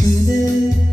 Could it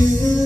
Yeah.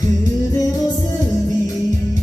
그대 모습이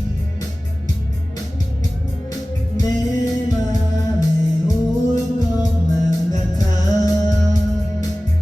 내 맘에 올 것만 같아.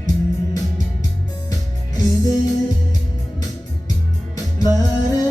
음, 말을